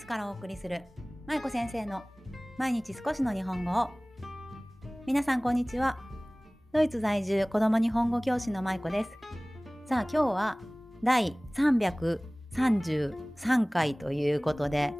ツからお送りするまいこ先生の毎日少しの日本語を。皆さんこんにちは。ドイツ在住子供日本語教師のまいこです。さあ今日は第333回ということで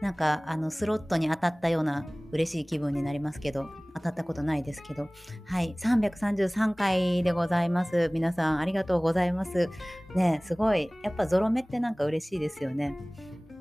なんかあのスロットに当たったような嬉しい気分になりますけど当たったことないですけど。はい333回でございます。皆さんありがとうございます。ねすごい。やっぱゾロ目ってなんか嬉しいですよね。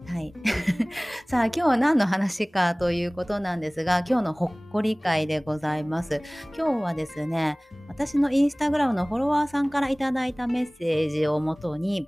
はい。さあ今日は何の話かということなんですが今日のほっこり会でございます。今日はですね私のインスタグラムのフォロワーさんからいただいたメッセージをもとに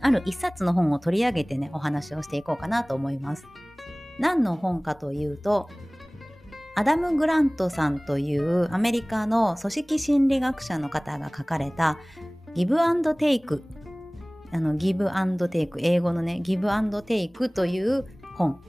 ある一冊の本を取り上げてねお話をしていこうかなと思います。何の本かというとアダム・グラントさんというアメリカの組織心理学者の方が書かれたギブアンドテイクあのギブアンドテイク英語のねギブアンドテイクという本。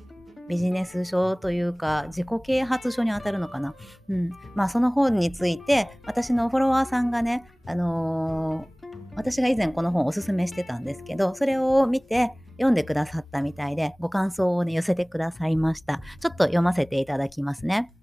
ビジネス書というか自己啓発書にあたるのかな、うん。まあ、その本について私のフォロワーさんがね、あのー、私が以前この本をおすすめしてたんですけどそれを見て読んでくださったみたいでご感想をね寄せてくださいました。ちょっと読ませていただきますね。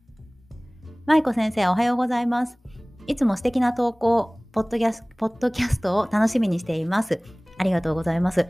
舞子先生おはようございます。いつも素敵な投稿ポッドキャスポッドキャストを楽しみにしています。ありがとうございます。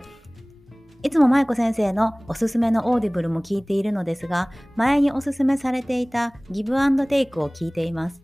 いつも舞子先生のおすすめのオーディブルも聞いているのですが、前におすすめされていたギブアンドテイクを聞いています。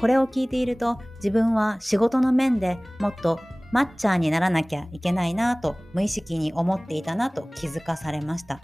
これを聞いていると、自分は仕事の面でもっとマッチャーにならなきゃいけないなと無意識に思っていたなと気づかされました。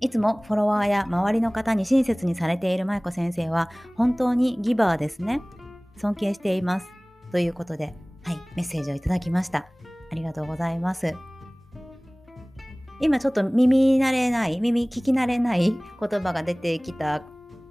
いつもフォロワーや周りの方に親切にされている舞子先生は本当にギバーですね。尊敬しています。ということで、はい、メッセージをいただきました。ありがとうございます。今ちょっと耳慣れない、耳聞き慣れない言葉が出てきたっ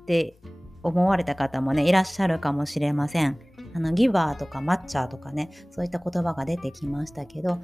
て思われた方もね、いらっしゃるかもしれません。あの、ギバーとかマッチャーとかね、そういった言葉が出てきましたけど、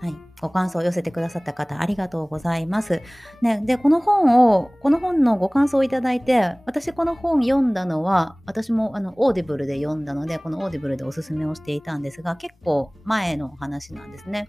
はい、ご感想を寄せてくださった方ありがとうございます。ね、で、この本を、この本のご感想をいただいて、私この本読んだのは、私もあのオーディブルで読んだので、このオーディブルでおすすめをしていたんですが、結構前の話なんですね。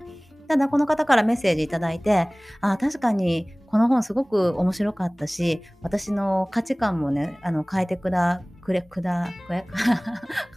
ただこの方からメッセージいただいて、あ確かにこの本すごく面白かったし、私の価値観もね、あの変えてくだ、くれ、くだ、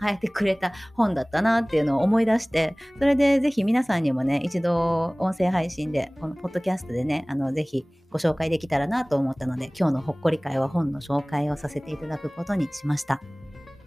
変えてくれた本だったなっていうのを思い出して、それでぜひ皆さんにもね、一度音声配信で、このポッドキャストでね、あのぜひご紹介できたらなと思ったので、今日のほっこり会は本の紹介をさせていただくことにしました。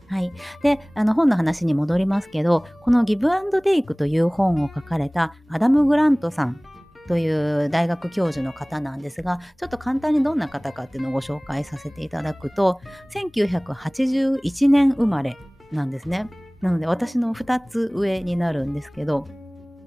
はい。で、あの本の話に戻りますけど、このギブアンドテイクという本を書かれたアダム・グラントさんという大学教授の方なんですが、ちょっと簡単にどんな方かっていうのをご紹介させていただくと、1981年生まれなんですね。なので私の2つ上になるんですけど、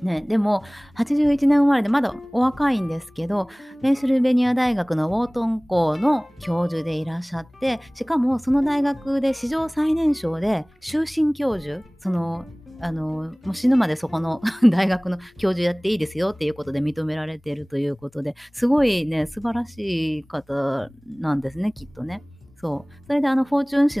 ね、でも81年生まれでまだお若いんですけどペンシルベニア大学のウォートン校の教授でいらっしゃってしかもその大学で史上最年少で終身教授そのあのもう死ぬまでそこの 大学の教授やっていいですよっていうことで認められているということですごいね素晴らしい方なんですねきっとね。そう。それであの、フォーチュン誌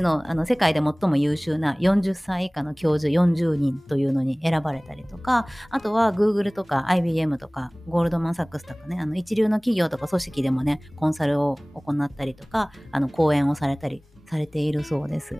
のあの世界で最も優秀な40歳以下の教授40人というのに選ばれたりとか、あとは Google とか IBM とかゴールドマン・サックスとかね、あの一流の企業とか組織でもね、コンサルを行ったりとか、あの講演をされたりされているそうです。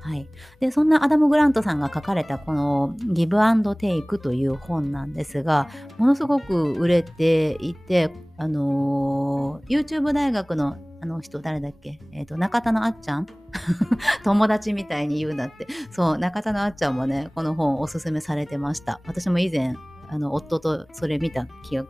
はい、でそんなアダム・グラントさんが書かれたこの「ギブアンド・テイク」という本なんですがものすごく売れていて、あのー、YouTube 大学のあの人誰だっけ？え、ー、と、中田のあっちゃん？友達みたいに言うんだって。そう、中田のあっちゃんもね、この本おすすめされてました。私も以前、あの、夫とそれ見た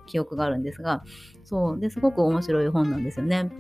記憶があるんですが、そう、で、すごく面白い本なんですよね。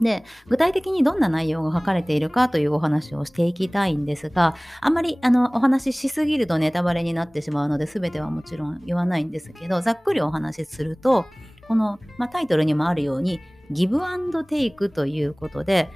で、具体的にどんな内容が書かれているかというお話をしていきたいんですが、あんまりあのお話ししすぎるとネタバレになってしまうので、全てはもちろん言わないんですけど、ざっくりお話しすると、この、まあ、タイトルにもあるように、ギブアンドテイクということで、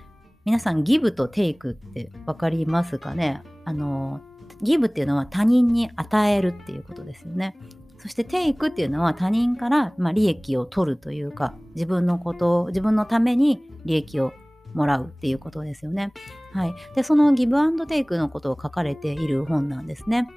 皆さんギブとテイクって分かりますかね？あの、ギブっていうのは他人に与えるっていうことですよね。そしてテイクっていうのは他人から、まあ、利益を取るというか、自分のことを、自分のために利益をもらうっていうことですよね。はい。で、そのギブアンドテイクのことを書かれている本なんですね。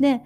で、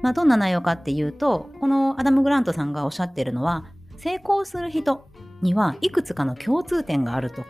まあ、どんな内容かっていうと、このアダム・グラントさんがおっしゃってるのは、成功する人にはいくつかの共通点があると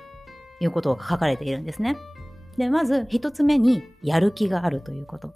いうことが書かれているんですね。でまず1つ目にやる気があるということ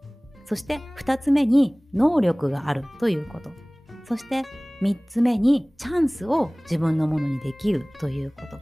そして2つ目に能力があるということ。そして3つ目にチャンスを自分のものにできるということ。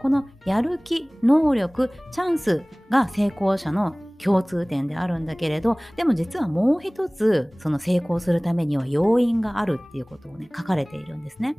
このやる気能力チャンスが成功者の共通点であるんだけれどでも実はもう一つその成功するためには要因があるっていうことをね書かれているんですね。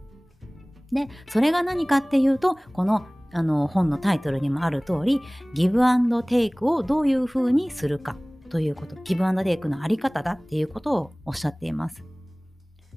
でそれが何かっていうとこのあの本のタイトルにもある通りギブアンドテイクをどういうふうにするか。ということギブアンドテイクのあり方だっていうことをおっしゃっています。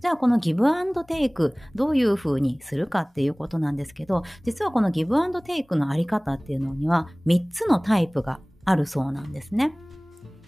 じゃあこのギブアンドテイクどういうふうにするかっていうことなんですけど実はこのギブアンドテイクのあり方っていうのには3つのタイプがあるそうなんですね。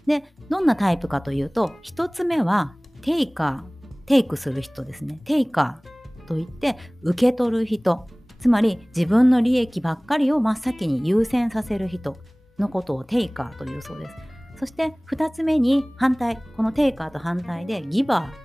でどんなタイプかというと1つ目はテイカーテイクする人ですねテイカーといって受け取る人つまり自分の利益ばっかりを真っ先に優先させる人のことをテイカーというそうです。そして2つ目に反対このテイカーと反対でギバー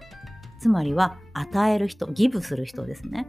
つまりは与える人ギブする人ですね。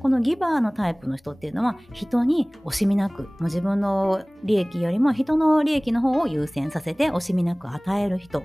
このギバーのタイプの人っていうのは人に惜しみなくもう自分の利益よりも人の利益の方を優先させて惜しみなく与える人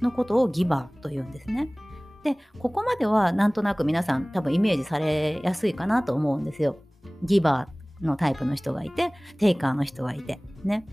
のことをギバーというんですね。でここまではなんとなく皆さん多分イメージされやすいかなと思うんですよ。ギバーのタイプの人がいてテイカーの人がいてね。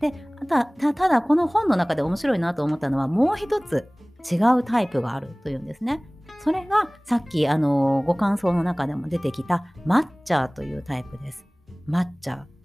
でたただこの本の中で面白いなと思ったのはもう一つ違うタイプがあるというんですね。それがさっきあのご感想の中でも出てきたマッチャーというタイプです。マッチャー。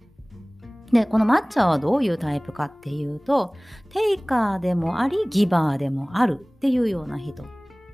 で、このマッチャーはどういうタイプかっていうと、テイカーでもあり、ギバーでもあるっていうような人。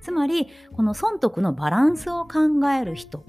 つまり、この損得のバランスを考える人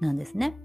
なんですね。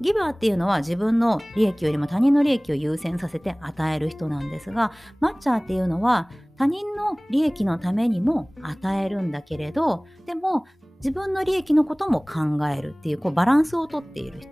ギバーっていうのは自分の利益よりも他人の利益を優先させて与える人なんですが、マッチャーっていうのは他人の利益のためにも与えるんだけれど、でも自分の利益のことも考えるっていうこうバランスをとっている人。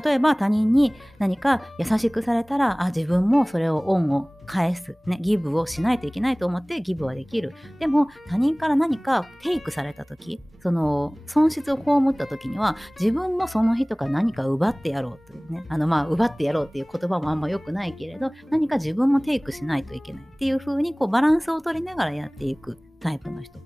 例えば他人に何か優しくされたら、あ、自分もそれを恩を返す、ね、ギブをしないといけないと思ってギブはできる。でも他人から何かテイクされた時、その損失を被った時には自分もその人から何か奪ってやろうというね、あのまあ奪ってやろうっていう言葉もあんま良くないけれど、何か自分もテイクしないといけないっていう風にこうバランスを取りながらやっていくタイプの人。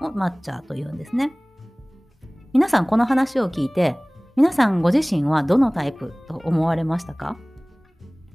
をマッチャーというんですね。皆さんこの話を聞いて皆さんご自身はどのタイプと思われましたか？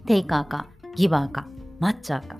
テイカーかギバーか。マッチャーか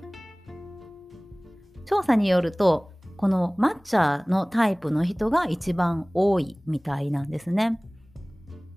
調査によるとこのマッチャーのタイプの人が一番多いみたいなんですね。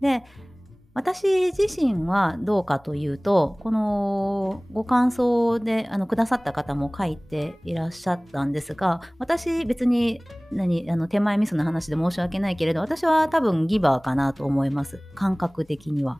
で私自身はどうかというとこのご感想であのくださった方も書いていらっしゃったんですが私別に何あの手前ミスの話で申し訳ないけれど私は多分ギバーかなと思います感覚的には。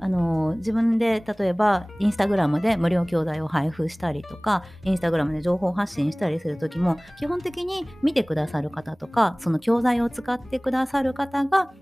あの自分で例えばインスタグラムで無料教材を配布したりとかインスタグラムで情報発信したりする時も基本的に見てくださる方とかその教材を使ってくださる方が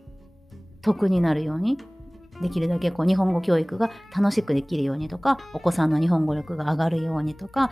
得になるようにできるだけこう日本語教育が楽しくできるようにとかお子さんの日本語力が上がるようにとか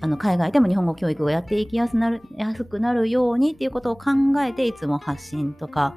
あの海外でも日本語教育をやっていきやすなる安くなるようにっていうことを考えていつも発信とか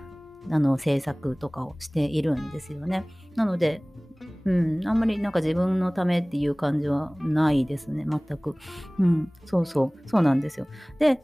あの制作とかをしているんですよね。なので、うん、あんまりなんか自分のためっていう感じはないですね、全く。うん、そうそう、そうなんですよ。で、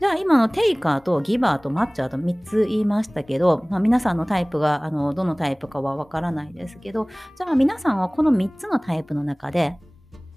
じゃあ今のテイカーとギバーとマッチャーと3つ言いましたけど、まあ、皆さんのタイプがあのどのタイプかはわからないですけどじゃあ皆さんはこの3つのタイプの中で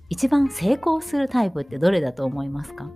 一番成功するタイプってどれだと思いますか？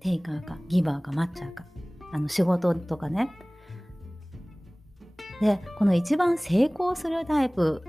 テイカーかギバーかマッチャーかあの仕事とかね。でこの一番成功するタイプ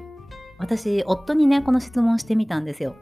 私夫にねこの質問してみたんですよ。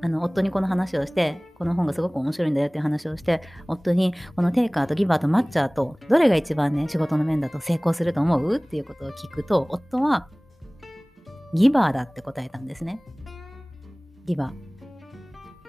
あの夫にこの話をしてこの本がすごく面白いんだよっていう話をして夫にこのテイカーとギバーとマッチャーとどれが一番ね仕事の面だと成功すると思うっていうことを聞くと夫はギバーだって答えたんですね。ギバー。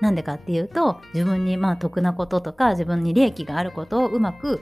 なんでかっていうと自分にまあ得なこととか自分に利益があることをうまく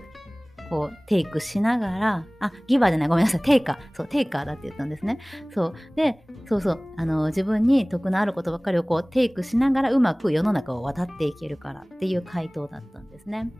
こうテイクしながら、あ、ギバーじゃない、ごめんなさい、テイカー。そう、テイカーだって言ったんですね。そう。で、そうそう、あの、自分に得のあることばっかりをこうテイクしながらうまく世の中を渡っていけるからっていう回答だったんですね。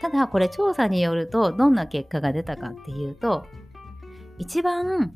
ただこれ調査によるとどんな結果が出たかっていうと一番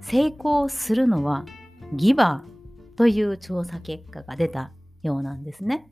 成功するのはギバーという調査結果が出たようなんですね。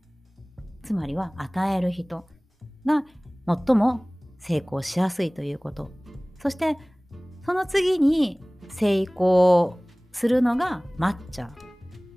つまりは与える人が最も成功しやすいということ。そしてその次に成功するのがマッチャー。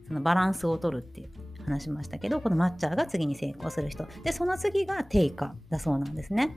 そのバランスを取るっていう話しましたけど、このマッチャーが次に成功する人。で、その次がテイカーだそうなんですね。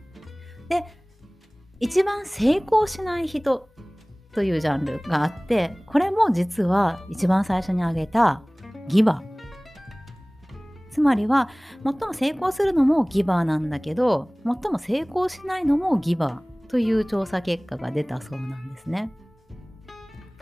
で、一番成功しない人というジャンルがあって、これも実は一番最初に挙げたギバー。つまりは最も成功するのもギバーなんだけど最も成功しないのもギバーという調査結果が出たそうなんですね。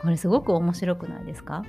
これすごく面白くないですか？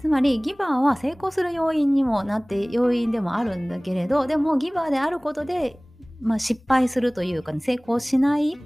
つまりギバーは成功する要因にもなって要因でもあるんだけれどでもギバーであることで、まあ、失敗するというか、ね、成功しない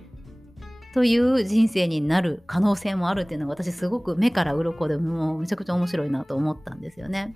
という人生になる可能性もあるっていうのが私すごく目から鱗でもうめちゃくちゃ面白いなと思ったんですよね。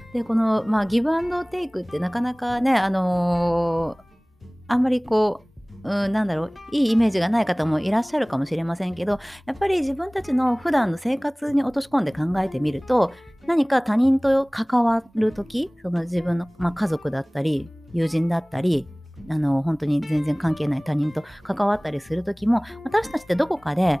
でこの、まあ、ギブアンドテイクってなかなかね、あのー、あんまりこう、うん、なんだろういいイメージがない方もいらっしゃるかもしれませんけどやっぱり自分たちの普段の生活に落とし込んで考えてみると何か他人と関わる時その自分の、まあ、家族だったり友人だったりあの本当に全然関係ない他人と関わったりする時も私たちってどこかで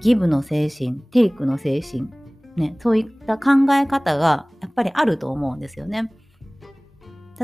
ギブの精神テイクの精神ね、そういった考え方がやっぱりあると思うんですよね。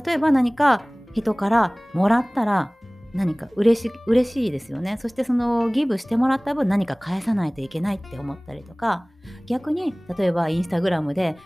例えば何か人からもらったら何か嬉し嬉しいですよね。そしてそのギブしてもらった分何か返さないといけないって思ったりとか逆に例えばインスタグラムで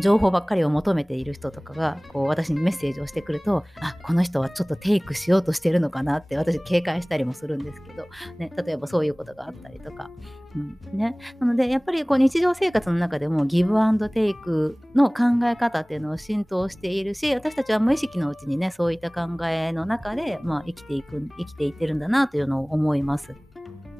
情報ばっかりを求めている人とかがこう私にメッセージをしてくるとあこの人はちょっとテイクしようとしてるのかなって私警戒したりもするんですけど、ね、例えばそういうことがあったりとか、うんね、なのでやっぱりこう日常生活の中でもギブアンドテイクの考え方っていうのを浸透しているし私たちは無意識のうちにねそういった考えの中で、まあ、生きていく生きていってるんだなというのを思います。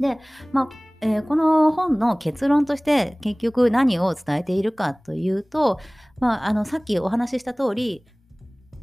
で、まあえー、この本の結論として結局何を伝えているかというと、まあ、あのさっきお話しした通り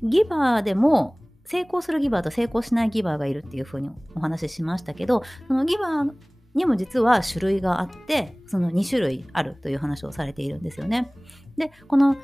ギバーでも成功するギバーと成功しないギバーがいるっていうふうにお話ししましたけどそのギバーにも実は種類があってその2種類あるという話をされているんですよね。でこの、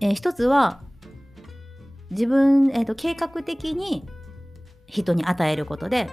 えー、一つは自分、えーと計画的に人に与えることで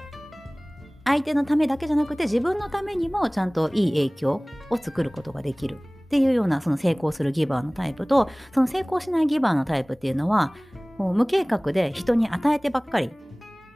相手のためだけじゃなくて自分のためにもちゃんといい影響を作ることができるっていうようなその成功するギバーのタイプとその成功しないギバーのタイプっていうのはこう無計画で人に与えてばっかり。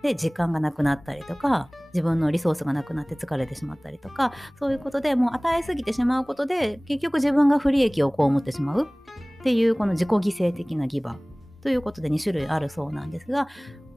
で時間がなくなったりとか自分のリソースがなくなって疲れてしまったりとかそういうことでもう与えすぎてしまうことで結局自分が不利益を被ってしまうっていうこの自己犠牲的なギバー。ということで2種類あるそうなんですが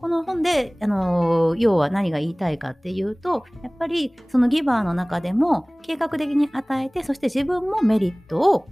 この本で、あの要は何が言いたいかっていうとやっぱりそのギバーの中でも計画的に与えてそして自分もメリットを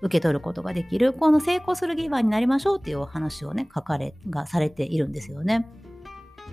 受け取ることができるこの成功するギバーになりましょうっていうお話をね書かれがされているんですよね。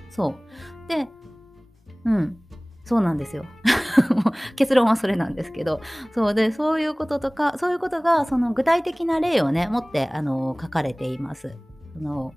そうでうんそうなんですよ。結論はそれなんですけどそうでそういうこととかそういうことがその具体的な例をね持ってあの書かれています。その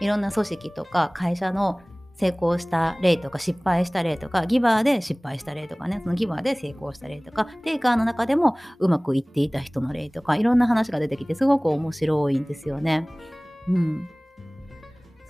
いろんな組織とか会社の成功した例とか失敗した例とかギバーで失敗した例とかねそのギバーで成功した例とかテイカーの中でもうまくいっていた人の例とかいろんな話が出てきてすごく面白いんですよね。うん、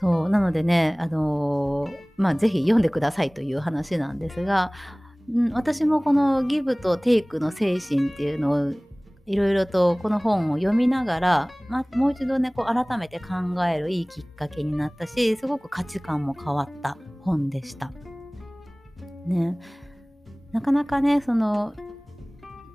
そうなのでね、あのー、まあ、ぜひ読んでくださいという話なんですが、うん、私もこのギブとテイクの精神っていうのをいろいろとこの本を読みながら、まもう一度ねこう改めて考えるいいきっかけになったしすごく価値観も変わった本でした。ね、なかなかねその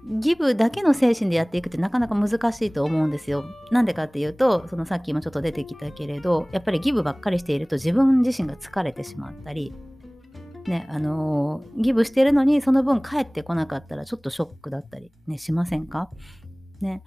ギブだけの精神でやっていくってなかなか難しいと思うんですよ。なんでかっていうとそのさっきもちょっと出てきたけれどやっぱりギブばっかりしていると自分自身が疲れてしまったりね、あのー、ギブしてるのにその分返ってこなかったらちょっとショックだったり、ね、しませんか？ね。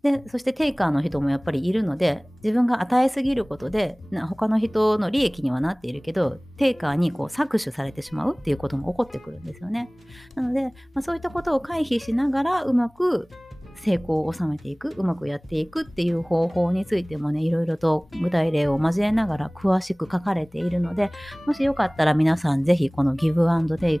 で、そしてテイカーの人もやっぱりいるので、自分が与えすぎることで、な他の人の利益にはなっているけど、テイカーにこう搾取されてしまうっていうことも起こってくるんですよね。なので、まあ、そういったことを回避しながらうまく成功を収めていくうまくやっていくっていう方法についてもねいろいろと具体例を交えながら詳しく書かれているのでもしよかったら皆さんぜひこのギブアンドテイ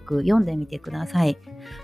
ク読んでみてください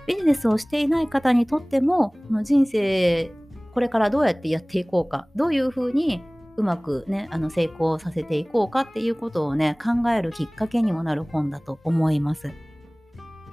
ビジネスをしていない方にとってもこの人生これからどうやってやっていこうかどういうふうにうまくねあの成功させていこうかっていうことをね考えるきっかけにもなる本だと思います。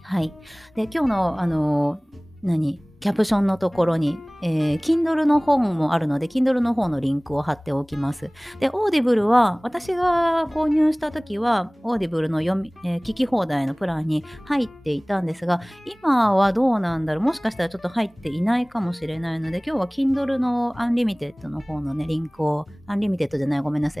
はい。で今日のあの何？キャプションのところに、えー、Kindle の本もあるので、Kindle の方のリンクを貼っておきます。で、Audible は、私が購入した時は、Audible の読み、えー、聞き放題のプランに入っていたんですが、今はどうなんだろう？もしかしたらちょっと入っていないかもしれないので、今日は Kindle の Unlimited の方のね、リンクを、Unlimited じゃない、ごめんなさ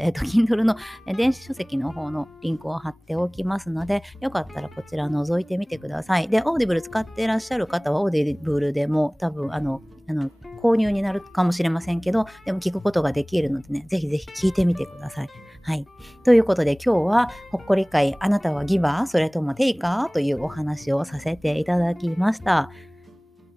い。えっと、Kindle の電子書籍の方のリンクを貼っておきますので、よかったらこちら覗いてみてください。で、Audible 使ってらっしゃる方は Audible でも多分あのあの購入になるかもしれませんけどでも聞くことができるのでねぜひぜひ聞いてみてください。はい、ということで今日はほっこり会あなたはギバーそれともテイカーというお話をさせていただきました。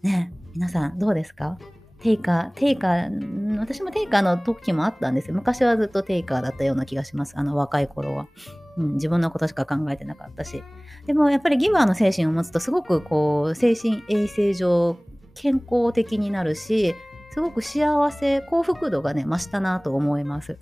ね皆さんどうですか？テイカー、テイカー、私もテイカーの時もあったんですよ。昔はずっとテイカーだったような気がします。あの若い頃は。うん、自分のことしか考えてなかったし。でもやっぱりギバーの精神を持つとすごくこう精神衛生上健康的になるしすごく幸せ幸福度がね増したなと思います。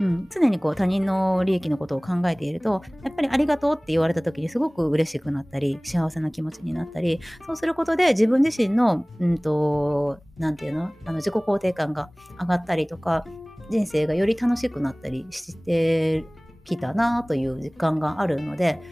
うん、常にこう他人の利益のことを考えているとやっぱりありがとうって言われた時にすごく嬉しくなったり幸せな気持ちになったりそうすることで自分自身の何、うんと、て言うの？あの自己肯定感が上がったりとか人生がより楽しくなったりしてきたなという実感があるので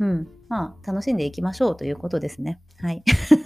うん。まあ、楽しんでいきましょうということですね。はい。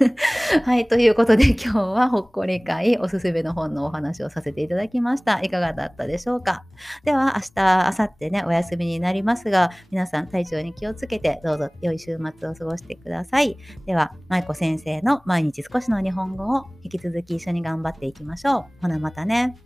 はい。ということで、今日はほっこり会おすすめの本のお話をさせていただきました。いかがだったでしょうか？では、明日、明後日ね、お休みになりますが、皆さん体調に気をつけて、どうぞ良い週末を過ごしてください。では、舞子先生の毎日少しの日本語を引き続き一緒に頑張っていきましょう。ほな、またね。